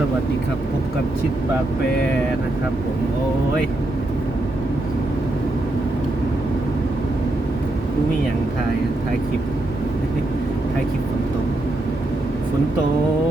สวัสดีครับพบกับชิดปากแปรนะครับ ผมโอ้ยกูมีอย่างถ่ายถ่ายคลิปถ่ายคลิปฝนตกฝนต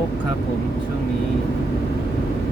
กครับผมช่วงนี้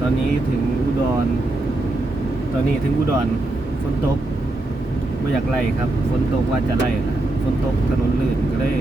ตอนนี้ถึงอุดร ตอนนี้ถึงอุดรฝนตกไม่อยากไล่ครับฝนตกว่าจะไล่ละฝนตกถนนลื่นก็เลย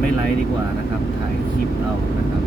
ไม่ไล่ดีกว่านะครับ ถ่ายคลิปเอานะครับ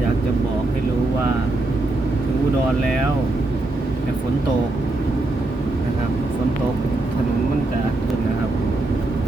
อยากจะบอกให้รู้ว่าถึงอุดรแล้วแต่ฝนตกนะครับฝนตกถนนมันจะขึ้นนะครับ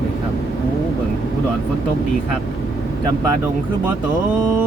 นี่ครับโอ้เบิ่งอุดรฝนตกดีครับจำปาดงคือบ่ต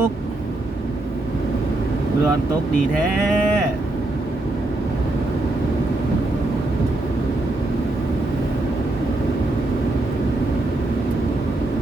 กอุดรตกดีแท้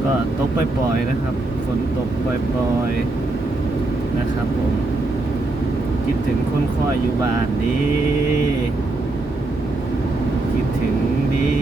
ก็ตกปล่อยๆนะครับ ฝนตกปล่อยๆ นะครับผม คิดถึงคนคอยอยู่บ้านดีคิดถึงดี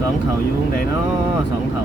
สองเขายุงใดเนาะสองเขา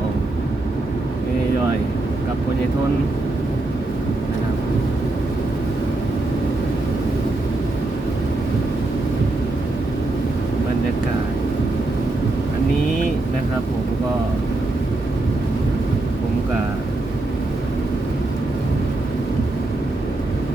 ไม่ย่อยกับคนใหญ่ทนนะครับ บรรยากาศ อันนี้ นะครับผมก็ ผมกับ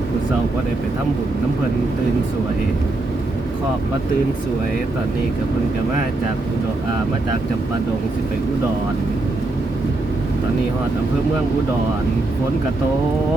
คุณเซาก็ได้ไปทำบุญน้ำเพลินตื่นสวยขอบมาตื่นสวยตอนนี้ก็เพิ่งจะมาจากอุดรอ่ามาจากจำปาดงสิไปอุดร ตอนนี้ฮอดอำเภอเมืองอุดรฝนกระต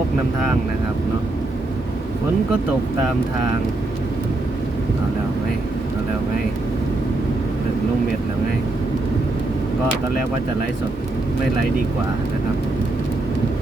กนำทางนะครับเนาะฝนก็ตกตามทางเอาแล้วไงเอาแล้วไงเริ่มลงเม็ดแล้วไง ก็ตอนแรกว่าจะไลฟ์สดไม่ไลฟ์ดีกว่านะครับ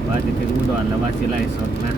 ว่าจะถึงอุดรแล้วว่าจะไลฟ์สดนะ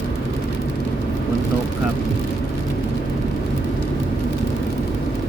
ฝนตกครับ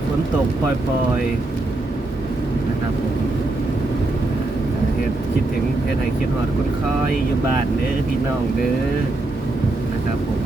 ฝนตกปล่อยๆนะครับผมเฮ็ดคิดถึงเฮ็ดให้คิดฮอดคนค่อยอยู่บ้านเด้อพี่น้องเด้อนะครับผม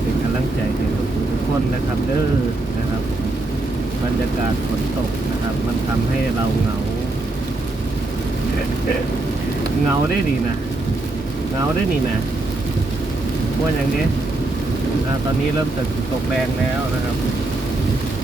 เป็นกำลังใจให้ทุกคนนะครับเด้อ บรรยากาศฝนตกนะครับ มันทำให้เราเหงา เหงาได้ดีนะเหงาได้นี่นะว่าอย่างนี้ตอนนี้เริ่มตกตกแรงแล้วนะครับ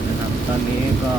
นะครับ ตอนนี้ก็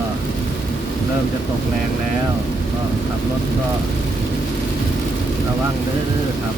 เริ่มจะตกแรงแล้ว ก็ขับรถก็ ระวังเด้อครับ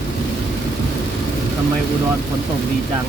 ทำไมอุดรฝนตกดีจัง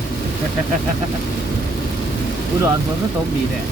อุดรฝนก็ตกดีแหละ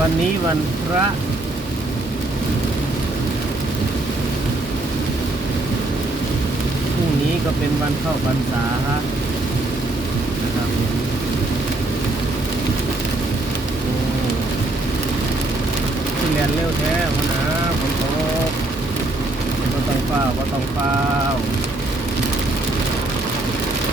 วันนี้วันพระ พรุ่งนี้ก็เป็นวันเข้าพรรษาฮะนะครับโอ้ขึ้นเรียนเร็วแท้พนะฝนตกก็ต้องเฝ้าก็ต้องเฝ้า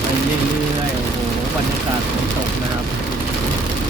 ไปเรื่อยๆ โอ้โห บรรยากาศฝนตกนะครับ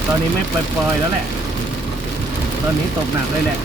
ตอนนี้ไม่ปล่อยๆแล้วแหละ ตอนนี้ตกหนักเลยแหละ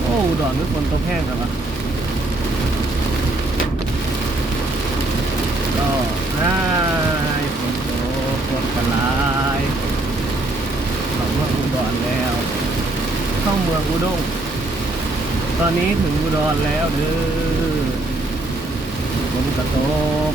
โอ้ดอนนึกฝนตกแห้งครับวะก็อ้ายฝนตกฝนกระลายเข้าเมืองอุดรแล้ว เข้าเมืองอุดง ตอนนี้ถึงอุดรแล้วเด้อฝนกระตก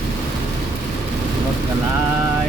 รถกระลาย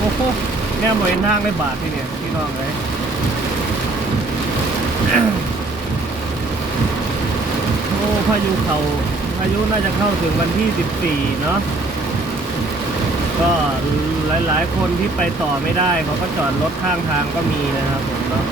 โอ้โห แน่เหมือนทางได้บาทที่เนี่ยพี่น้องเลยโอ้พายุเขาพายุน่าจะเข้าถึงวันที่ 14 เนาะก็หลาย ๆ คนที่ไปต่อไม่ได้เขาก็จอดรถข้างทางก็มีนะครับผมเนาะ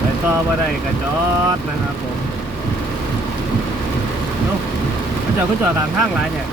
ไปต่อมาได้ก็จอดนะครับผมโอ้เขาจอดก็จอดทางข้างหลายเนี่ย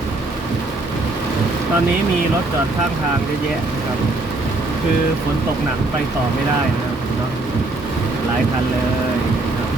ตอนนี้มีรถจอดข้างทางเยอะแยะนะครับ คือฝนตกหนักไปต่อไม่ได้นะครับเนาะหลายคันเลยครับ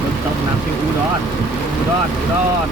ฝนตกหนักที่อุดรอุดรอุดร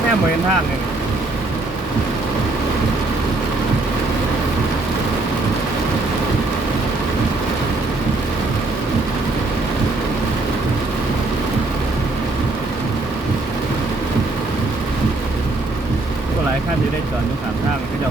แม่เหมือนทางเลย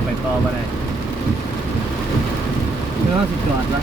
ไป ต่อมาได้เนื้อสิจอดวะ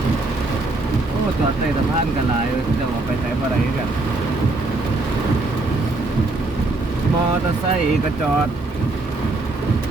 โอ้จอดใต้สะพานกันหลายเลยจะออกไปไหนมาไหนกันมอเตอร์ไซค์ก็จอด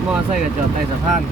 มอเตอร์ไซค์ก็จอดใต้สะพาน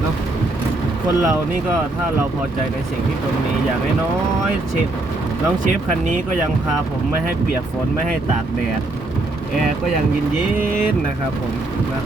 เนาะคนเรานี่ก็ถ้าเราพอใจในสิ่งที่ตรงนมีอย่างน้อยๆเชฟน้องเชฟคันนี้ก็ยังพาผมไม่ให้เปียกฝนไม่ให้ตากแดด แอร์ก็ยังเย็นๆนะครับผมนะ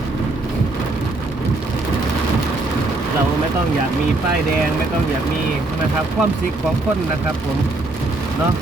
เราไม่ต้องอยากมีป้ายแดงไม่ต้องอยากมีนะครับความสิกของคนนะครับผมเนาะ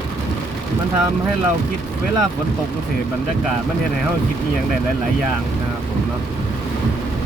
มันทำให้เราคิดเวลาฝนตกก็เสียบรรยากาศ มันเห็นให้เราคิดอย่างใดหลายๆอย่างนะครับผมเนาะ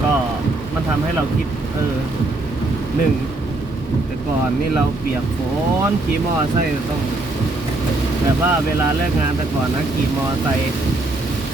ก็มันทำให้เราคิดเออหนึ่งแต่ก่อนนี่เราเปียกฝนขี่มอไซค์ต้อง แต่ว่าเวลาเลิกงานแต่ก่อนนะขี่มอไซค์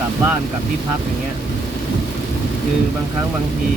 กลับบ้านกลับที่พักอย่างเงี้ย คือบางครั้งบางที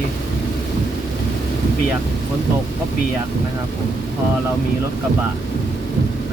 เปียกฝนตกก็เปียกนะครับ ผมพอเรามีรถกระบะ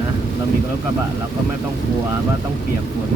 นะเรามีรถกระบะเราก็ไม่ต้องกลัวว่าต้องเปียกฝน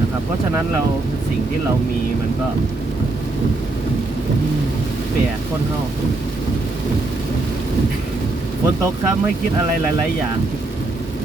นะครับ เพราะฉะนั้นเราสิ่งที่เรามีมันก็เปียกคนเท่าฝนตกครับไม่คิดอะไรหลาย ๆ อย่าง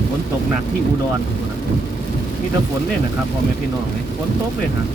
ฝนตกหนักที่อุดรนะ มีแต่ฝนเลยนะครับพ่อแม่พี่น้องเลยฝนตกเลยฮะ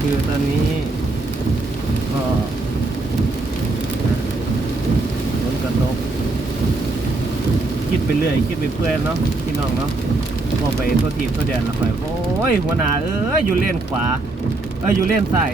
คือตอนนี้ก็ฝนกระตกคิดไปเรื่อยคิดไปเพื่อนเนาะพี่น้องเนาะพอไปตัวทีบตัวแดนแล้วไปโอ้ยหัวหน้าเอ้ยอยู่เลนขวาเอ้ยอยู่เลนซ้าย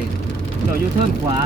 เจ้าอยู่เทิร์นขวา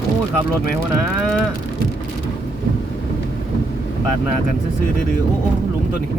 โอ้ยขับรถไหมหัวหน้า ปาดนากันซื่อๆดื้อๆโอ้โอ้หลุมตัวนี้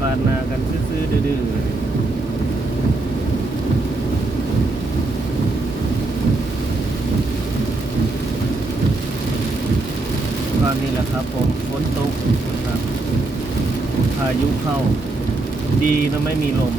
ปาดนากันซื่อๆดื้อๆ็นี่แหละครับผมฝนตกนะครับพายุเข้า ดีนะไม่มีลม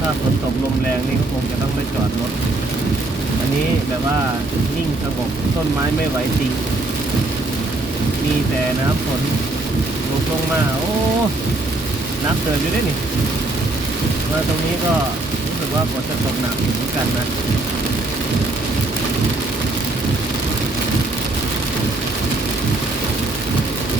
ถ้าฝนตกลมแรงนี่ก็คงจะต้องไปจอดรถ อันนี้แบบว่านิ่งสงบต้นไม้ไม่ไหวจริง มีแต่น้ำฝนลงลงมา โอ้น้ำเติมอยู่ได้นี่ มาตรงนี้ก็รู้สึกว่าฝนจะตกหนักอยู่เหมือนกันนะ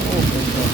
โอ้ฝนตก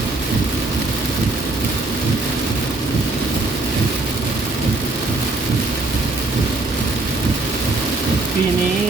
ปีนี้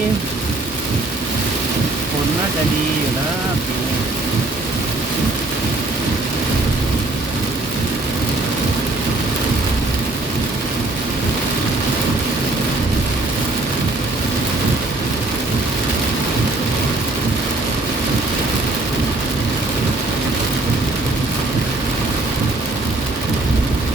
ฝนน่าจะดีอยู่นะปีนี้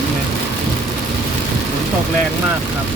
นเนี่ยฝนตกแรงมากครับ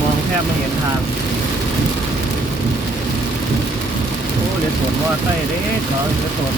มองแทบไม่เห็นทาง โอ้เดี๋ยวฝนว่าใต้เด้เขาเดี๋ยวฝน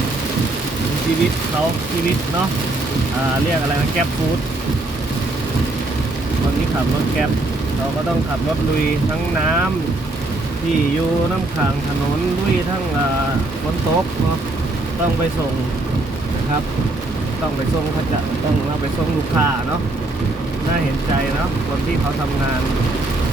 ชีวิตเขาชีวิตเนาะอ่าเรียกอะไรนะแก๊ปฟู้ดคนที่ขับรถแก๊ปเราก็ต้องขับรถลุยทั้งน้ำที่อยู่น้ำขังถนนลุยทั้งฝนตกเนาะต้องไปส่งนะครับ ต้องไปส่งเขาจะต้องเอาไปส่งลูกค้าเนาะน่าเห็นใจเนาะคนที่เขาทำงาน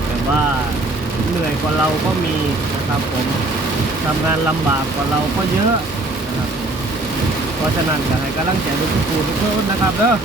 แต่ว่าเหนื่อยกว่าเราก็มีนะครับผมทำงานลำบากกว่าเราก็เยอะนะครับเพราะฉะนั้นอยากให้กำลังใจทุกคนทุกคนนะครับเด้อ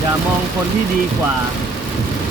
อย่ามองคนที่ดีกว่า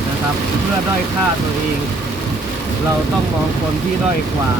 นะครับ เพื่อด้อยค่าตัวเอง เราต้องมองคนที่ด้อยกว่า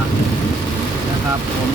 นะครับผม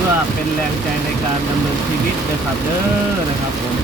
พื่อเป็นแรงใจในการดำเนินชีวิตนะครับเด้อนะครับผม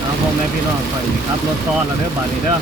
เอาพ่อแม่พี่น้องคอยครับรถซ้อนแล้วเด้อบาดนี้เด้อ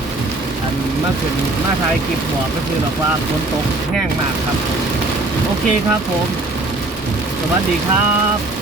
อันเมื่อคืนมาถ่ายคลิปบอกก็คือแบบว่าฝนตกแห้งมากครับผมโอเคครับผม สวัสดีครับ